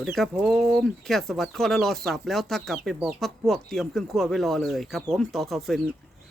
วัสดีครับผมแค่สวัสดิ์ข้อแล้วรอสับแล้วถ้ากลับไปบอกพักพวกเตรียมเครื่องครัวไว้รอเลยครับผมต่อเขาเซน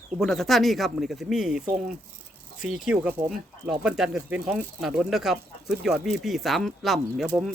อุบลราชธานีครับมันนี้ก็จะมีทรงซีคิวครับผมหล่อปั้นจันก็จะเป็นของหนาดนนะครับสุดยอดวีพี่สามลำเดี๋ยวผม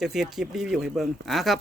จะเสียคลิปรีวิวให้เบิ่งอะครับ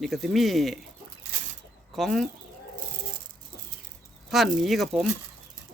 นี่ก็จะมีของผ่านหมีครับผม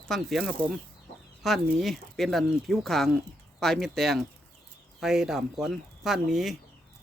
ฟังเสียงครับผมผ่านหมีเป็นดันผิวขางปลายมีแตงไฟดำขวัญผ่านหมี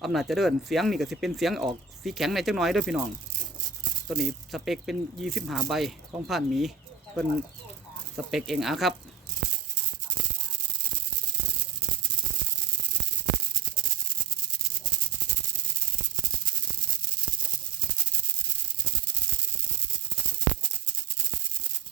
อำนาจเจริญเสียงนี่ก็สิเป็นเสียงออกสีแข็งในจังน้อยด้วยพี่น้อง ตัวนี้สเปคเป็นยี่สิบหาใบของผ่านหมีเป็นสเปคเองอะครับ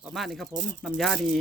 ประมาณนี้ครับผมน้ำยานี่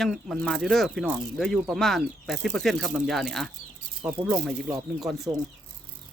ยังมันมาอยู่เด้อพี่น้องเหลืออยู่ประมาณ 80%ครับน้ำยานี่อะพอผมลงให้อีกรอบหนึ่งก่อนทรง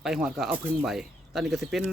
ไปหอดก็เอาพึ่งใบตอนนี้ก็จะเป็น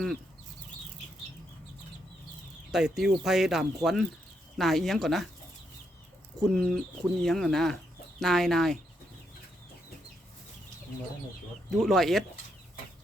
ไต่ติวไผ่ดำขวัญนายเอียงก่อนนะ คุณคุณเอียงอะนะนายนายยุลอยเอ็ด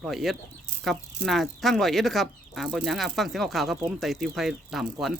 ลอยเอ็ดครับนาทั้งลอยเอ็ดนะครับอ่าบนยังอะฟังเสียงข่าวครับผมไต่ติวไผ่ดำขวัญ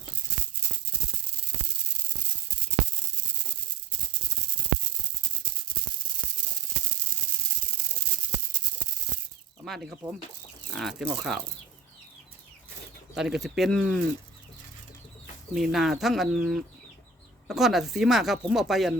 ประมาณนี้ครับผม อ่าเสียงข่าวตอนนี้ก็จะเป็นมีนาทั้งอันนครราชสีมาครับ ผมเอาไปอัน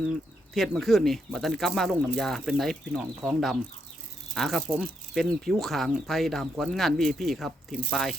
เทศมาขึ้นนี่บัดนี้กลับมาลงน้ำยาเป็นไหนพี่น้องของดำอ่าครับ ผมเป็นผิวขางไผ่ดำขวัญงานวีพีครับถิ่มปลาย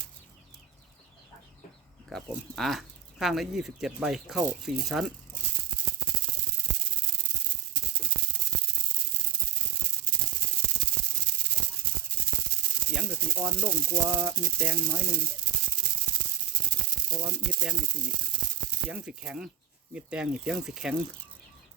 ครับผมอ่าข้างละยี่สิบเจ็ดใบเข้าสี่ชั้น สียงก็สีอ่อนลงกว่ามีแตงน้อยหนึ่งเพราะว่ามีแตงสีเสียงสีแข็ง มีแตงนี่เสียงสีแข็ง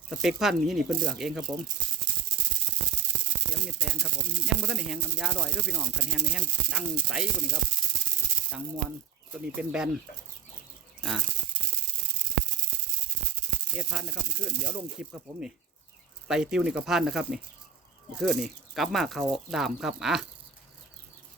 สเปคพันนี้นี่เป็นเลือกเองครับผมเสียงมีแตงครับผมยังไม่ทันได้แหงน้ำยาดอยเด้วยพี่น้องกันแหงในแหงดังใสกว่านี้ครับดังมวนตัวนี้เป็นแบนอ่าเทพันนะครับขึ้นเดี๋ยวลงคลิปครับผมนี่ไตติวนี่ก็พันนะครับนี่ขึ้นนี่กลับมาเขาดามครับอะ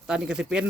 ตอนนี้ก็จะเป็น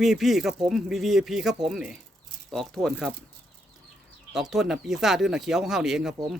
VP ครับผม VVP ครับผมนี่ตอกโทนครับ ตอกโทนนะปีซ่าดื้อนะเขียวของเขานี่เองครับผม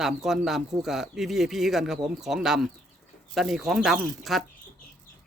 ดามก้อนดามคู่กับ VVP คือกันครับผมของดำตอนนี้ของดำคัด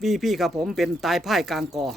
VP ครับผมเป็นตายพ่ายกลางกอ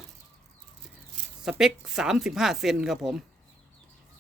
สเปค 35 เซนครับผม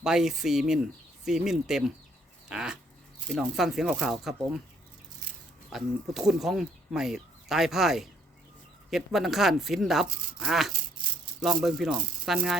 ใบ 4 มิล4มิลเต็ม อะพี่น้องฟังเสียงข่าวๆครับผม อันพุทธคุณของใหม่ตายพ่าย เห็ดวันอังคารสินดับ อะ ลองเบิ่งพี่น้อง สั้นไง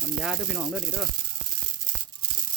มัน้ำยาเด้อพี่น้องเด้อนี่เด้อ